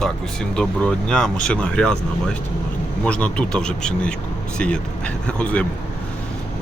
Так, усім доброго дня. Машина грязна, бачите, можна, можна тут вже пшеничку сіяти озиму.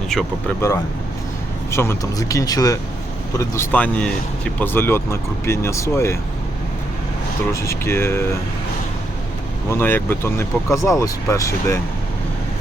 Нічого, поприбираємо. Що ми там закінчили передостанній типу, зальот на крупіння сої. Трошечки воно якби то не показалось в перший день,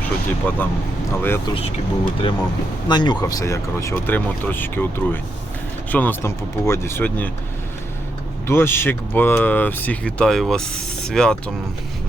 що типу, там, але я трошечки був отримав, нанюхався я, коротше, отримав трошечки отруєнь. Що у нас там по погоді? Сьогодні дощик, бо всіх вітаю вас з святом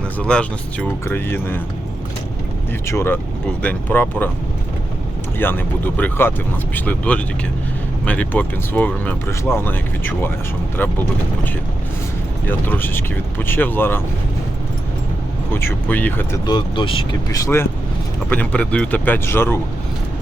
Незалежності України. І вчора був день прапора. Я не буду брехати, в нас пішли дождики. Мері Поппінс вовремя прийшла, вона як відчуває, що треба було відпочити. Я трошечки відпочив зараз. Хочу поїхати, до дощики пішли, а потім передають опять жару.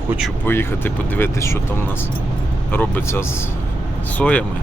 Хочу поїхати подивитися, що там у нас робиться з соями.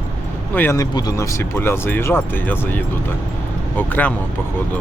Ну я не буду на всі поля заїжджати, я заїду так окремо, походу.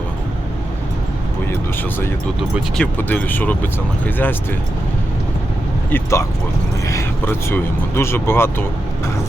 Поїду, ще заїду до батьків, подивлюсь, що робиться на хазяйстві. І так от ми працюємо. Дуже багато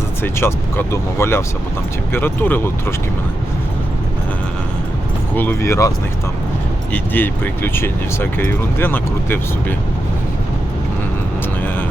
за цей час, поки вдома валявся, бо там температурило трошки мене е, в голові різних там ідей, приключень, всякої ерунди накрутив собі. Е,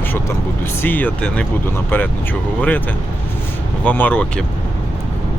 Що там буду сіяти, не буду наперед нічого говорити. В Амарокі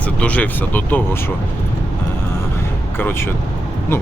це дожився до того, що е, коротше, ну,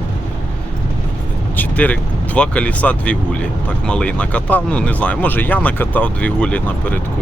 4, два колеса, дві гулі. Так малий накатав. Ну не знаю, може я накатав дві гулі напередку.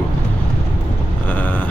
Е,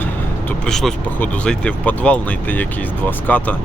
то прийшлось, походу, зайти в підвал, знайти якісь два ската,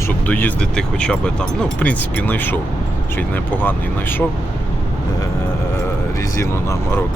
щоб доїздити хоча б там. Ну, в принципі, знайшов. Ще й непоганий знайшов е, резину на Марок.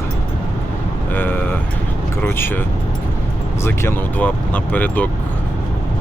Е, коротше, закинув два напередок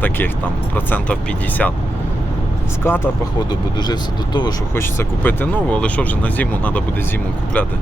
таких там процентів 50 ската, походу, бо дожився до того, що хочеться купити нову, але що вже на зиму треба буде зиму купляти.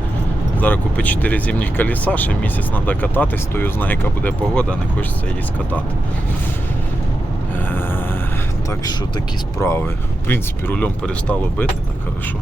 Зараз купити 4 зимніх колеса, ще місяць треба кататись, то я знаю, яка буде погода, не хочеться її скатати. Е, так що такі справи. В принципі, рулем перестало бити, так хорошо.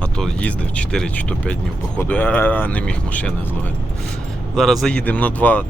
А то їздив 4 чи то 5 днів, походу, е, не міг машини зловити. Зараз заїдемо на два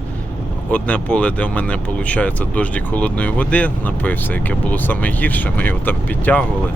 одне поле, де в мене виходить дождик холодної води, напився, яке було саме гірше, ми його там підтягували.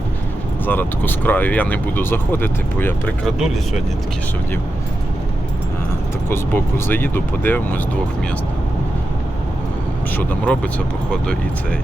Зараз таку з краю я не буду заходити, бо я при крадулі сьогодні такий що вдів. Е, Тако збоку заїду, подивимось з двох міст. Що там робиться, походу, і цей.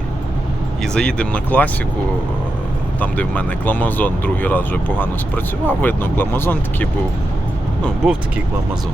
І заїдемо на класіку, е, там, де в мене кламазон другий раз вже погано спрацював, видно, кламазон такий був. Ну, був такий кламазон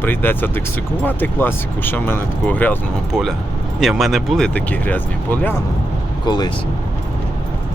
прийдеться дексикувати класику, ще в мене такого грязного поля. Ні, в мене були такі грязні поля ну, колись.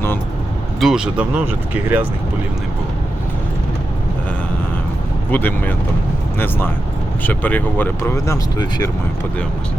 Ну, дуже давно вже таких грязних полів не було. Е, будемо ми там, не знаю. Ще переговори проведемо з тою фірмою, подивимося,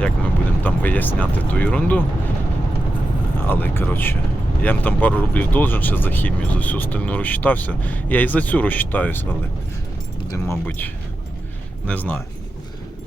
як ми будемо там виясняти ту ерунду. Але коротше, я їм там пару рублів должен ще за хімію, за всю остальну розчитався. Я і за цю розчитаюся, але будемо, мабуть, не знаю.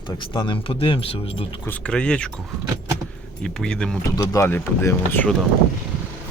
Так, станемо подивимося, ось тут таку скраєчку і поїдемо туди далі, подивимось, що там.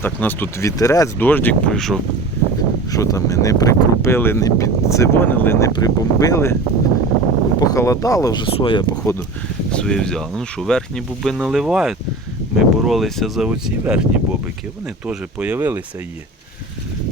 Так, у нас тут вітерець, дождик прийшов. Що там ми не прикрупили, не підцивонили, не прибомбили. Ну, Похолодало, вже соя, походу, своє взяла. Ну що, верхні боби наливають. Ми боролися за оці верхні бобики, вони теж з'явилися є.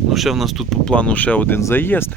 Ну, ще в нас тут по плану ще один заїзд.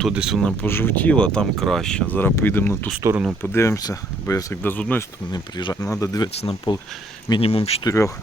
То десь вона пожовтіла, там краще. Зараз поїдемо на ту сторону, подивимося, бо я завжди з одної сторони приїжджаю. Треба дивитися на пол мінімум чотирьох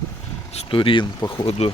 сторін, походу.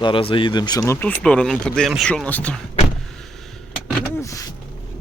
Зараз заїдемо на ту сторону, подивимося, що в нас там. Ну,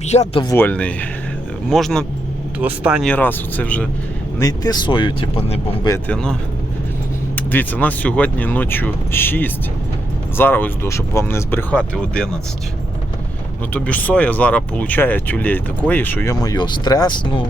Я довольний. Можна останній раз оце вже не йти сою, типу не бомбити. Ну, дивіться, у нас сьогодні ночі 6. Зараз ось до, щоб вам не збрехати, 11. Ну тобі ж соя зараз получає тюлей такої, що йо-моє, стрес, ну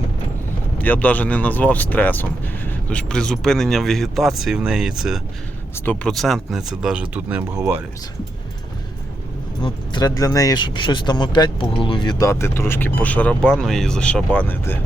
я б навіть не назвав стресом. Тож призупинення вегетації в неї це стопроцентне, це навіть тут не обговорюється. Ну, треба для неї, щоб щось там опять по голові дати, трошки по шарабану її зашабанити,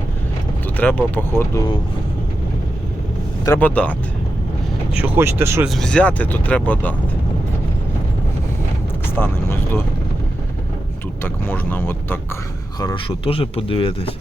то треба, походу, треба дати. Якщо хочете щось взяти, то треба дати. Станемось до. Тут так можна от так хорошо теж подивитись.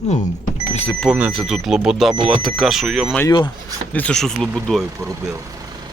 Ну, якщо пам'ятаєте, тут лобода була така, що йо-майо. Дивіться, що з лободою поробили.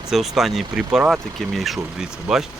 Це останній препарат, яким я йшов, дивіться, бачите?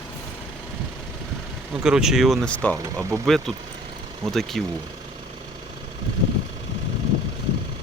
Ну, коротше, його не стало. А боби тут отакі.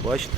Бачите?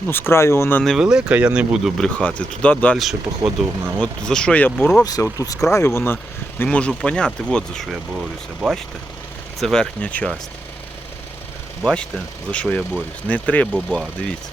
Ну, з краю вона невелика, я не буду брехати. Туди далі, походу, вона. От за що я боровся, от тут з краю вона не можу поняти, от за що я борюся. Бачите? Це верхня частина. Бачите, за що я борюсь? Не три боба, дивіться.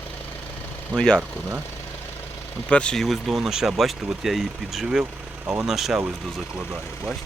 Ну ярко? Да? Ну, перший ось до вона ще, бачите, от я її підживив, а вона ще ось до закладає, бачите?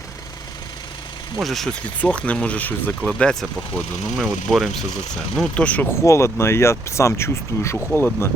Може щось відсохне, може щось закладеться, походу. Ну ми от боремося за це. Ну то, що холодно, і я сам чувствую, що холодно,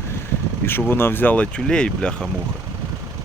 і що вона взяла тюлей, бляха-муха.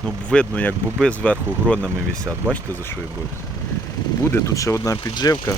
Ну видно, як боби зверху гронами висять. Бачите, за що я борюсь? Буде тут ще одна підживка.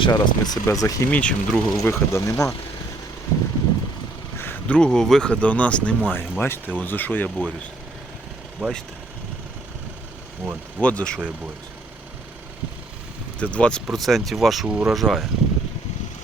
Ще раз ми себе захімічимо, другого виходу нема. Другого виходу у нас немає. Бачите, от за що я борюсь. Бачите? От, от за що я борюсь. Це 20% вашого урожаю.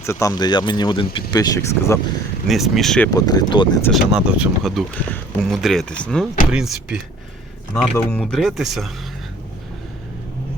Це там, де я, мені один підписчик сказав, не сміши по 3 тонни, це ще треба в цьому году умудритись. Ну, в принципі, треба умудритися.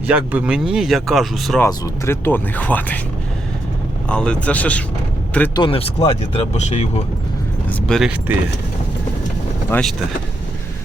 Як би мені, я кажу сразу, 3 тонни хватить. Але це ще ж 3 тонни в складі, треба ще його зберегти. Бачите?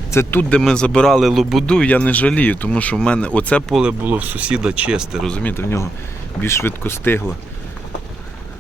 Це тут, де ми забирали лободу, я не жалію, тому що в мене оце поле було в сусіда чисте, розумієте, в нього більш швидко стигла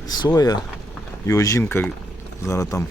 соя. Його жінка зараз там,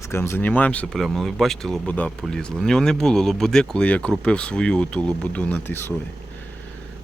скажімо, займаємося полем, але бачите, лобода полізла. У нього не було лободи, коли я кропив свою ту лободу на тій сої.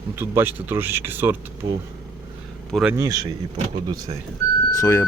Ну, тут бачите трошечки сорт по, пораніший і походу цей. Соя.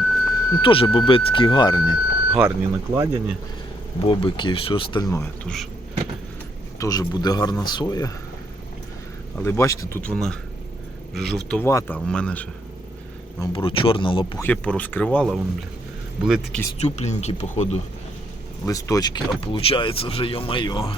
Ну теж боби такі гарні, гарні накладені, бобики і все остальне. Тож теж буде гарна соя. Але бачите, тут вона вже жовтовата, а у мене ще наоборот чорна лопухи порозкривала. Вон, блін. Були такі стюпленькі, походу, листочки, а виходить вже йо-майо.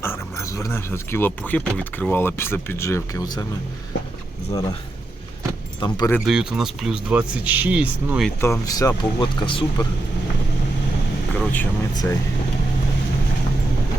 А звернемося, такі лопухи повідкривала після підживки. Оце ми зараз там передають у нас плюс 26, ну і там вся погодка супер. Коротше, ми цей.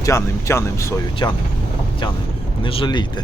Тянем, тянем сою, тянем, тянем. Не жалійте.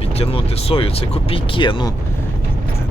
Підтягнути сою, це копійки, ну,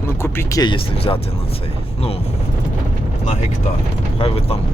ну копійки, якщо взяти на цей. Ну, на гектар. Хай ви там,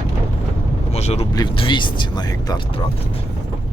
може, рублів 200 на гектар тратите.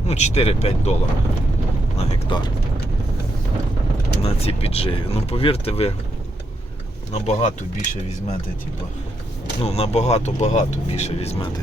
Ну, 4-5 доларів на гектар. На ці підживі. Ну повірте ви, набагато більше візьмете, типу. Ну, набагато багато більше візьмете,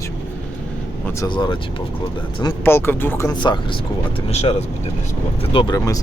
оце зараз типу, вкладеться. Ну, палка в двох кінцях ризикувати. Ми ще раз будемо ризикувати. Добре, ми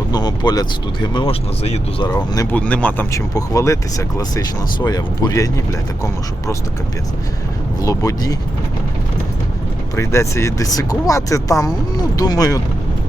одного поля це тут ГМОшно, заїду зараз. Не буду, нема там чим похвалитися. Класична соя в бур'яні, блядь, такому, що просто капець. В лободі. Прийдеться її десикувати там, ну, думаю,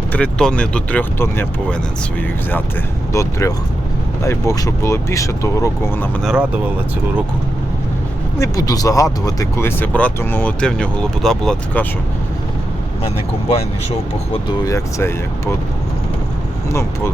3 тонни до 3 тонн я повинен своїх взяти. До 3. Дай Бог, щоб було більше, того року вона мене радувала, цього року. Не буду загадувати, колись я брату молотив, в нього лобода була така, що в мене комбайн йшов, походу, як цей, як по. Ну, по.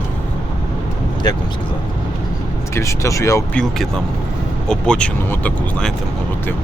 Як вам сказати? Таке відчуття, що я опілки там обочину отаку, знаєте, молотив.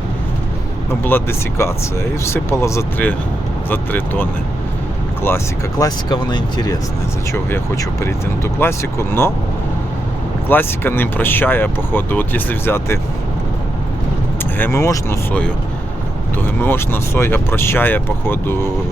Ну, була десікація і всипала за 3, за 3 тонни. Класика. Класика вона інтересна. За чого я хочу перейти на ту класику, но класика не прощає, походу. От якщо взяти ГМОшну сою, то ГМОшна соя прощає, походу,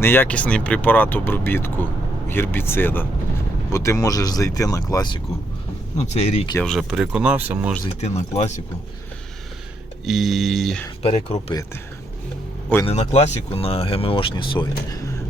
неякісний препарат обробітку гербіцида. Бо ти можеш зайти на класику. Ну, цей рік я вже переконався, можеш зайти на класику і перекропити. Ой, не на класику, на ГМОшні сої.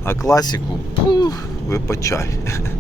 А класику, пух, випачай.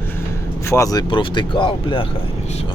Фази провтикав, бляха, і все.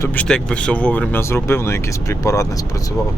Тобі ж ти якби все вовремя зробив, ну якийсь препарат не спрацював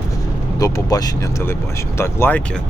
до побачення телебачення. Так, лайки.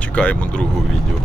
Чекаємо другого відео.